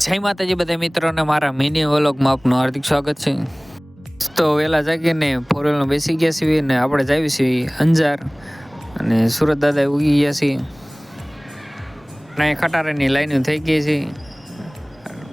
જય માતાજી બધા મિત્રોને મારા મિની વ્લોગમાં આપનું હાર્દિક સ્વાગત છે. તો વહેલા જાગીને ફોર વ્હીલમાં બેસી ગયા છીએ ને આપણે જાવી છીએ અંજાર અને સુરત દાદા ઉગી ગયા છીએ. અને ખટારાની લાઈનો થઈ ગઈ છે.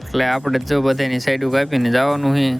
એટલે આપણે જો બધાની સાઈડ કાપીને જવાનું છે.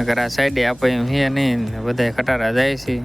નકર આ સાઈડે આપણે એમ છે નહીં બધા ખટારા જાય છે.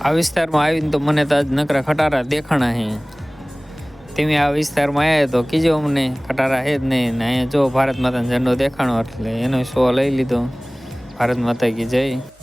આ વિસ્તારમાં આવીને તો મને તો આજ નકરા ખટારા દેખાણા છે. તમે આ વિસ્તારમાં આવ્યા તો કીજો અમને, કટારા હે જ નહીં ને અહીંયા જો ભારત માતાનો ઝંડો દેખાણો એટલે એનો શો લઈ લીધો. ભારત માતા કી જય.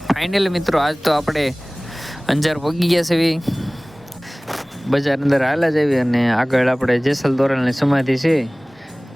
ફાઇનલી મિત્રો, આજ તો આપણે અંજાર પગી ગયા છે બજાર અંદર હાલા જ આવી અને આગળ આપણે જેસલ દોરલની સમાધિ છે.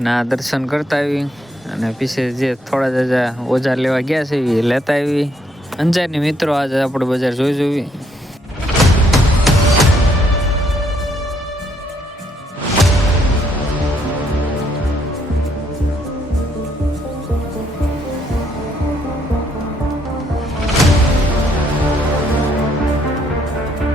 ના દર્શન કરતા આવી અને પીછે જે થોડા જાજા ઓજાર લેવા ગયા છે એ લેતા આવી. અંજારની મિત્રો, આજે આપણે બજાર જોઈ જોવી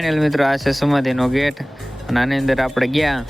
ફાઇનલ મિત્રો, આ છે સમાધિનો ગેટ. અને આની અંદર આપણે ગયા.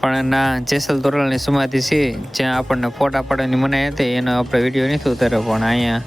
પણ ના, જેસલ તોરલની સમાધિ છે, જ્યાં આપણને ફોટા પાડવાની મનાઈ હતી. એનો આપણે વીડિયો નથી ઉતાર્યો, પણ અહીંયા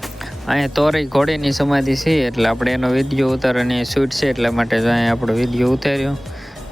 અહીંયા તોરઈ ઘોડીની સમાધિ છે, એટલે આપણે એનો વીડિયો ઉતારવાની શૂટ છે, એટલા માટે જો અહીંયા આપણો વીડિયો ઉતાર્યો.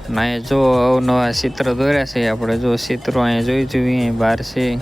અને અહીંયા જો અવનવા ચિત્ર દોર્યા છે, આપણે જો ચિત્રો અહીંયા જોઈ જોઈએ બહાર છે.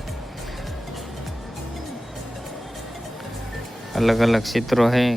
અલગ અલગ ચિત્રો છે.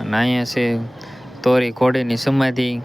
અને અહીંયા છે તોરી ઘોડીની સમાધિ.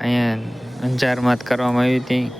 અહીંયા અંજારમાં કરવામાં આવી હતી.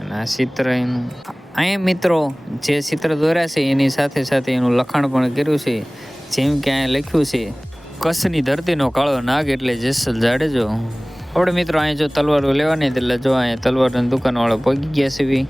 અને આ ચિત્ર એનું. અહીંયા મિત્રો, જે ચિત્ર દોર્યા છે, એની સાથે સાથે એનું લખાણ પણ કર્યું છે. જેમ કે અહીંયા લખ્યું છે, કચ્છની ધરતીનો કાળો નાગ એટલે જેસલ જાડેજો. આપણે મિત્રો, અહીંયા જો તલવારો લેવાની એટલે જો અહીંયા તલવારની દુકાનવાળો પગી ગયા છે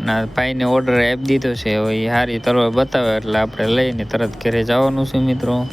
અને ભાઈને ઓર્ડર આપી દીધો છે. હવે એ સારી તલવાર બતાવે, એટલે આપણે લઈને તરત ઘરે જવાનું છે મિત્રો.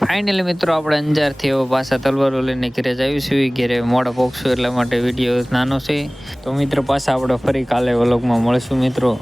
ફાઇનલી મિત્રો, આપણે અંજારથી એવો પાછા તલવારો લઈને ઘરે જ આવીશું. ઘરે મોડા પોકશું એટલા માટે વીડિયો નાનો છે. તો મિત્રો, પાછા આપણે ફરી કાલે વ્લોગમાં મળશું મિત્રો.